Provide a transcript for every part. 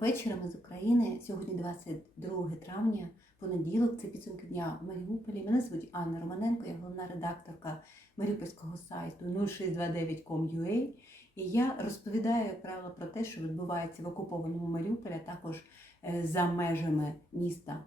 вечора ми з України. Сьогодні 22 травня, понеділок, це підсумки дня в Маріуполі. Мене звуть Анна Романенко, я головна редакторка маріупольського сайту 0629.com.ua. І я розповідаю, як правило, про те, що відбувається в окупованому Маріуполі, а також е, за межами міста.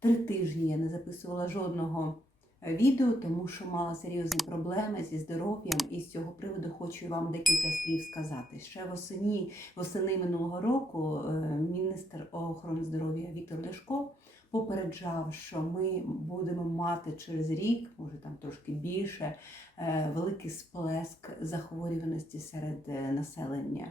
Три тижні я не записувала жодного відео, тому що мала серйозні проблеми зі здоров'ям, і з цього приводу хочу вам декілька слів сказати. Ще восені, восени минулого року е, міністр охорони здоров'я Віктор Ляшко попереджав, що ми будемо мати через рік, може там трошки більше, е, великий сплеск захворюваності серед е, населення.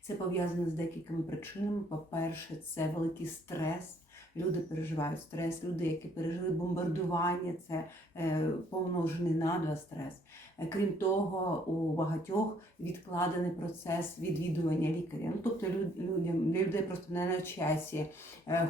Це пов'язано з декількома причинами. По-перше, це великий стрес. Люди переживають стрес, люди, які пережили бомбардування, це е, помножений на два стрес. Е, Крім того, у багатьох відкладений процес відвідування лікаря. Ну, тобто людям людей просто не на часі е,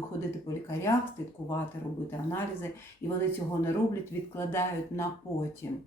ходити по лікарях, слідкувати, робити аналізи, і вони цього не роблять, відкладають на потім.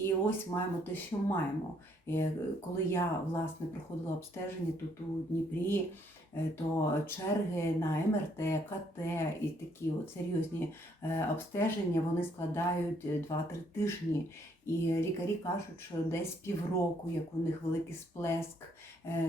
І ось маємо те, що маємо. Е, Коли я власне проходила обстеження тут у Дніпрі, е, то черги на МРТ, КТ і такі от серйозні е, обстеження вони складають е, 2-3 тижні. І лікарі кажуть, що десь півроку, як у них великий сплеск,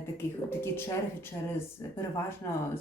таких такі черги через переважно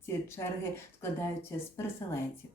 ці черги складаються з переселенців.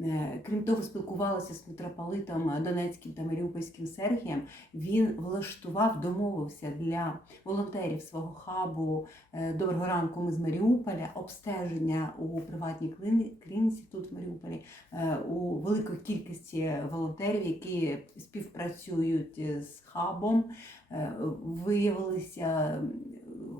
Е, Крім того, спілкувалася з митрополитом Донецьким та Маріупольським Сергієм. Він влаштував, домовився для волонтерів свого хабу е, Доброго ранку. Ми з Маріуполя обстеження у приватній кліні- клініці тут в Маріуполі е, у великої кількості волонтерів, які співпрацюють з хабом. Виявилися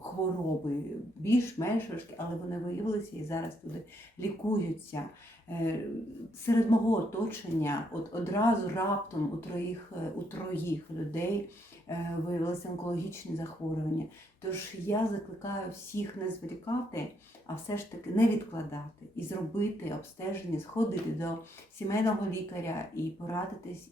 хвороби більш-менш але вони виявилися і зараз люди лікуються. Е, Серед мого оточення, от одразу раптом у троїх, е, у троїх людей е, виявилися онкологічні захворювання. Тож я закликаю всіх не зволікати, а все ж таки не відкладати і зробити обстеження, сходити до сімейного лікаря і порадитись,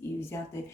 і взяти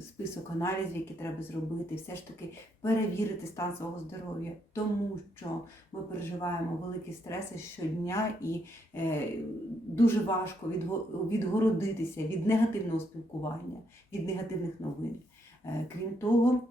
список аналізів, які треба зробити, все ж таки перевірити стан свого здоров'я, тому що ми переживаємо великі стреси щодня і дуже важко відго- відгородитися від негативного спілкування, від негативних новин. Е, крім того,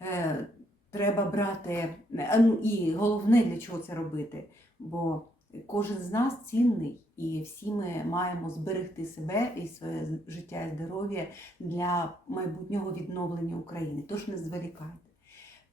е, треба брати, е, ну і головне для чого це робити, бо кожен з нас цінний, і всі ми маємо зберегти себе і своє життя і здоров'я для майбутнього відновлення України. Тож не зволікайте.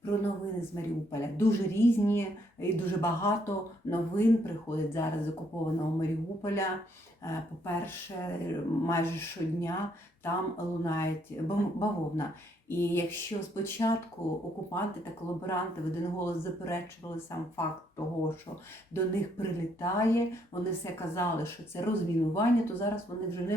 Про новини з Маріуполя дуже різні і дуже багато новин приходить зараз з окупованого Маріуполя. Е, По-перше, майже щодня там лунають бавовна. І якщо спочатку окупанти та колаборанти в один голос заперечували сам факт того, що до них прилітає, вони все казали, що це розмінування, то зараз вони вже не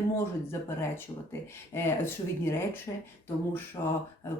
можуть заперечувати е, очевидні речі, тому що е,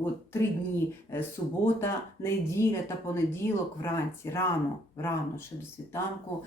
от три дні субота, неділя та понеділок вранці, рано, рано ще до світанку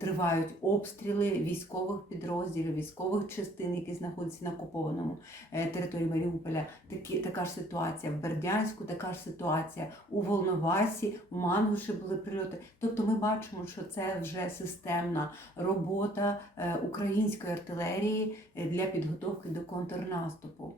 тривають обстріли військових підрозділів, військових частин, які знаходяться на окупованому е, території Маріуполя. Такі, така ж ситуація в Бердянську, така ж ситуація у Волновасі, у Мангуші були прильоти. Тобто ми бачимо, що це вже системна робота е, української артилерії е, для підготовки до контрнаступу.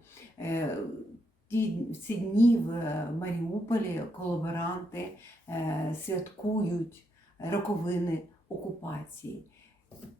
Ті- в ці дні в Маріуполі колаборанти святкують роковини окупації.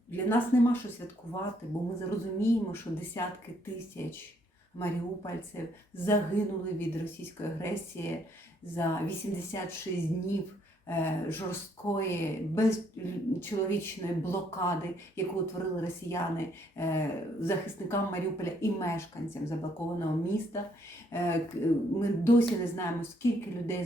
Для нас нема що святкувати, бо ми зрозуміємо, що десятки тисяч маріупольців загинули від російської агресії за 86 днів е, жорсткої, безчоловічної блокади, яку утворили росіяни е, захисникам Маріуполя і мешканцям заблокованого міста. Е, Ми досі не знаємо, скільки людей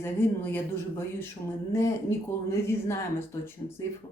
загинуло. Я дуже боюсь, що ми не, ніколи не дізнаємось точну цифру.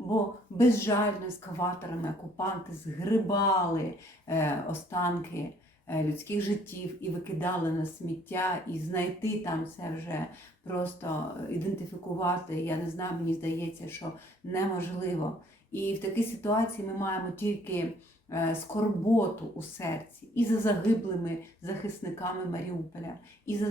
Бо безжально ескаваторами окупанти згрибали е, останки е, людських життів і викидали на сміття, і знайти там це вже просто ідентифікувати. Я не знаю, мені здається, що неможливо. І в такій ситуації ми маємо тільки е, скорботу у серці і за загиблими захисниками Маріуполя, і за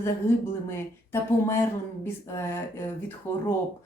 загиблими та померлими від хвороб,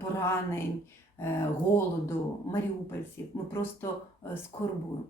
поранень, голоду маріупольців. Ми просто е, скорбуємо.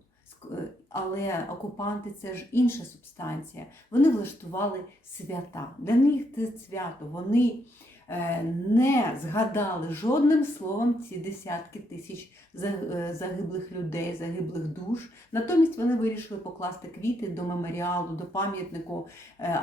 Е, Але окупанти це ж інша субстанція. Вони влаштували свята. Для них це свято. Вони е, не згадали жодним словом ці десятки тисяч е, загиблих людей, загиблих душ. Натомість вони вирішили покласти квіти до меморіалу, до пам'ятнику е,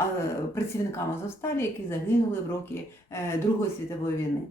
працівникам Азовсталі, які загинули в роки е, Другої світової війни.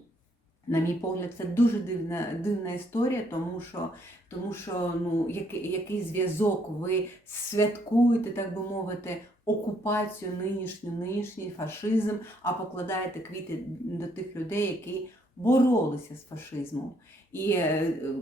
На мій погляд, це дуже дивна, дивна історія, тому що, тому що ну, який, який зв'язок ви святкуєте, так би мовити, окупацію нинішню, нинішній фашизм, а покладаєте квіти до тих людей, які боролися з фашизмом. І е, е,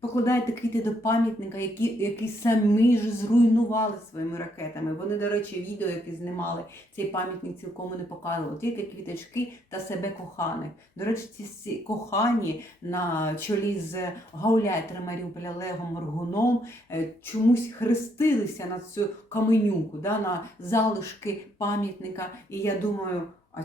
покладаєте квіти до пам'ятника, які, які самі ж зруйнували своїми ракетами. Вони, до речі, відео, які знімали, цей пам'ятник цілком не показували, тільки квіточки та себе коханих. До речі, ці кохані на чолі з гауляйтером Маріуполя Олегом Моргуном е, чомусь хрестилися на цю каменюку, да, на залишки пам'ятника. І я думаю, а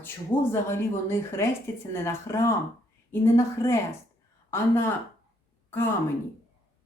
чого взагалі вони хрестяться не на храм і не на хрест, а на камені?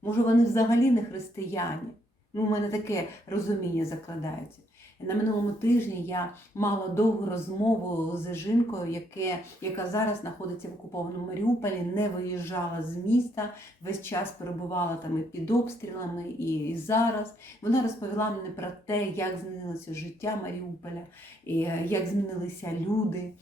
Може, вони взагалі не християні? Ну, у мене таке розуміння закладається. На минулому тижні я мала довгу розмову з жінкою, яке, яка зараз знаходиться в окупованому Маріуполі, не виїжджала з міста, весь час перебувала там і під обстрілами, і, і зараз. Вона розповіла мені про те, як змінилося життя Маріуполя, і е, як змінилися люди.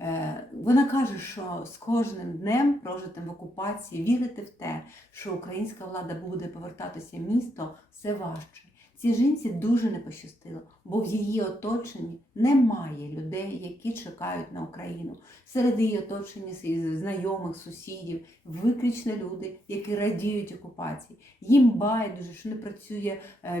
Е, Вона каже, що з кожним днем, прожитим в окупації, вірити в те, що українська влада буде повертатися в місто, все важче. Цій жінці дуже не пощастило, бо в її оточенні немає людей, які чекають на Україну. Серед її оточення знайомих, сусідів, виключно люди, які радіють окупації. Їм байдуже, що не працює е,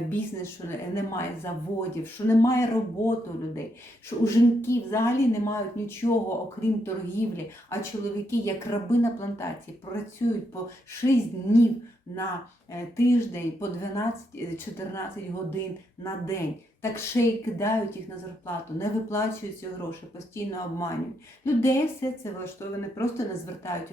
бізнес, що немає заводів, що немає роботи у людей, що у жінків взагалі не мають нічого, окрім торгівлі, а чоловіки, як раби на плантації, працюють по 6 днів на е, тиждень, по 12-14 годин на день. Так ще й кидають їх на зарплату, не виплачують ці гроші, постійно обманюють. Людей все це влаштовує, вони просто не звертають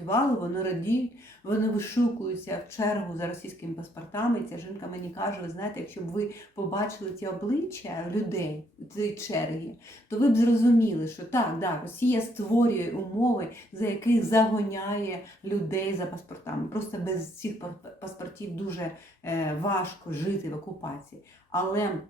увагу, вони радіють, вони вишукуються в чергу за російськими паспортами. Ця жінка мені каже: ви знаєте, якщо б ви побачили ті обличчя людей у цій чергі, то ви б зрозуміли, що так, да, Росія створює умови, за яких загоняє людей за паспортами. Просто без цих паспортів дуже е, важко жити в окупації. Але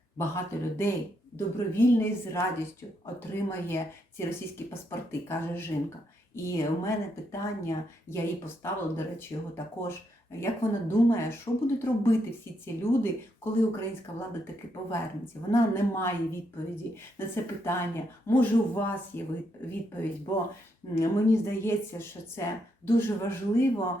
багато людей добровільно і з радістю отримає ці російські паспорти, каже жінка. І у мене питання, я їй поставила, до речі, його також. Як вона думає, що будуть робити всі ці люди, коли українська влада таки повернеться? Вона не має відповіді на це питання. Може, у вас є відповідь, бо мені здається, що це дуже важливо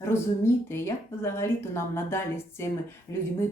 розуміти, як взагалі-то нам надалі з цими людьми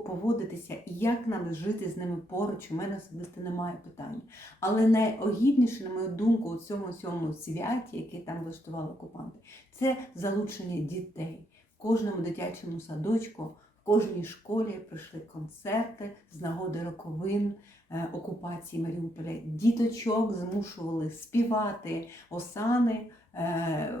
поводитися і як нам жити з ними поруч. У мене особисто немає питань. Але найогідніше, на мою думку, у цьому цьому святі, яке там влаштували окупанти, це залучення дітей. Кожному дитячому садочку, в кожній школі прийшли концерти з нагоди роковин е, окупації Маріуполя. Діточок змушували співати осани е,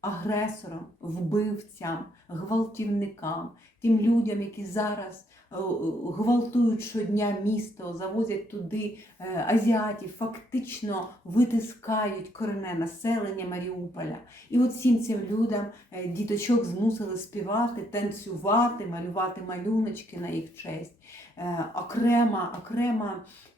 агресорам, вбивцям, гвалтівникам, тим людям, які зараз гвалтують щодня місто, завозять туди е, азіатів, фактично витискають коренне населення Маріуполя. І от всім цим людям е, діточок змусили співати, танцювати, малювати малюночки на їх честь. Е, Окрема, окрема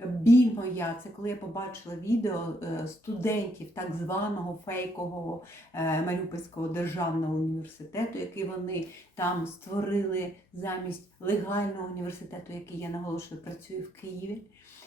біль моя, це коли я побачила відео е, студентів так званого фейкового е, Маріупольського державного університету, який вони там створили замість легального університету, який я наголошую, працює в Києві.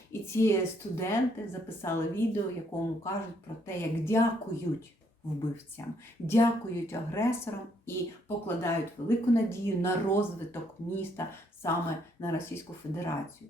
І ці студенти записали відео, якому кажуть про те, як дякують вбивцям, дякують агресорам і покладають велику надію на розвиток міста саме на Російську Федерацію.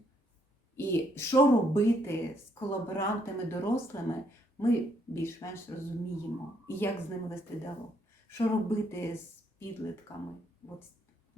І що робити з колаборантами дорослими, ми більш-менш розуміємо, і як з ними вести діалог. Що робити з підлітками? От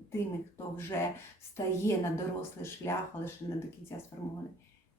тими, хто вже стає на дорослий шлях, але ще не до кінця сформований.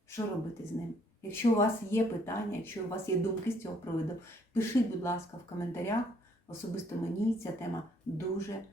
Що робити з ним? Якщо у вас є питання, якщо у вас є думки з цього приводу, пишіть, будь ласка, в коментарях. Особисто мені ця тема дуже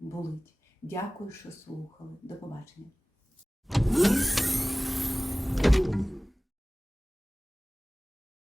болить. Дякую, що слухали. До побачення.